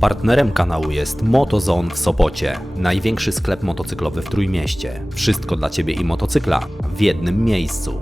Partnerem kanału jest MotoZone w Sopocie, największy sklep motocyklowy w Trójmieście. Wszystko dla Ciebie i motocykla w jednym miejscu.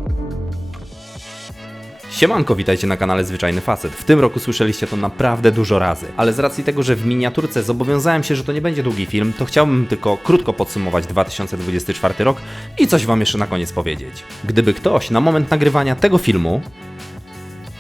Siemanko, witajcie na kanale Zwyczajny Facet. W tym roku słyszeliście to naprawdę dużo razy, ale z racji tego, że w miniaturce zobowiązałem się, że to nie będzie długi film, to chciałbym tylko krótko podsumować 2024 rok i coś Wam jeszcze na koniec powiedzieć. Gdyby ktoś na moment nagrywania tego filmu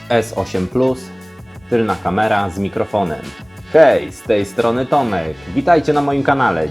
S8 Plus, tylna kamera z mikrofonem. Hej, z tej strony Tomek. Witajcie na moim kanale.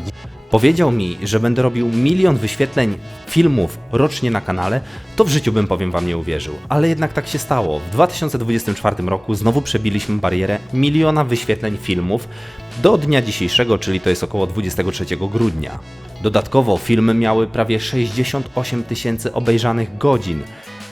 Powiedział mi, że będę robił milion wyświetleń filmów rocznie na kanale, to w życiu bym powiem wam nie uwierzył. Ale jednak tak się stało. W 2024 roku znowu przebiliśmy barierę miliona wyświetleń filmów do dnia dzisiejszego, czyli to jest około 23 grudnia. Dodatkowo filmy miały prawie 68 tysięcy obejrzanych godzin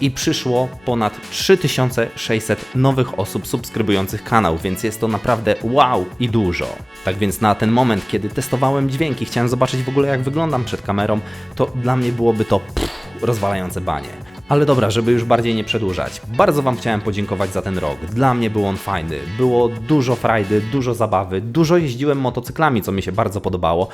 i przyszło ponad 3600 nowych osób subskrybujących kanał, więc jest to naprawdę wow i dużo. Tak więc na ten moment, kiedy testowałem dźwięki, chciałem zobaczyć w ogóle jak wyglądam przed kamerą, to dla mnie byłoby to pff, rozwalające banie. Ale dobra, żeby już bardziej nie przedłużać. Bardzo Wam chciałem podziękować za ten rok. Dla mnie był on fajny. Było dużo frajdy, dużo zabawy, dużo jeździłem motocyklami, co mi się bardzo podobało.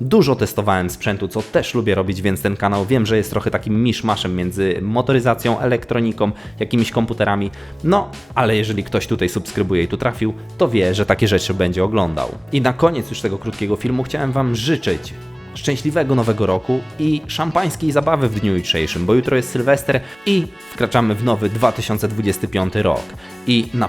Dużo testowałem sprzętu, co też lubię robić, więc ten kanał wiem, że jest trochę takim miszmaszem między motoryzacją, elektroniką, jakimiś komputerami. No, ale jeżeli ktoś tutaj subskrybuje i tu trafił, to wie, że takie rzeczy będzie oglądał. I na koniec już tego krótkiego filmu chciałem Wam życzyć szczęśliwego nowego roku i szampańskiej zabawy w dniu jutrzejszym, bo jutro jest Sylwester i wkraczamy w nowy 2025 rok. I na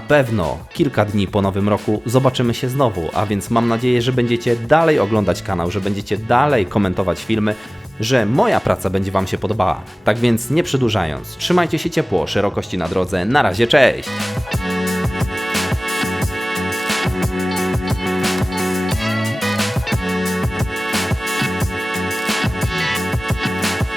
pewno kilka dni po nowym roku zobaczymy się znowu, a więc mam nadzieję, że będziecie dalej oglądać kanał, że będziecie dalej komentować filmy, że moja praca będzie Wam się podobała. Tak więc nie przedłużając, trzymajcie się ciepło, szerokości na drodze, na razie, cześć!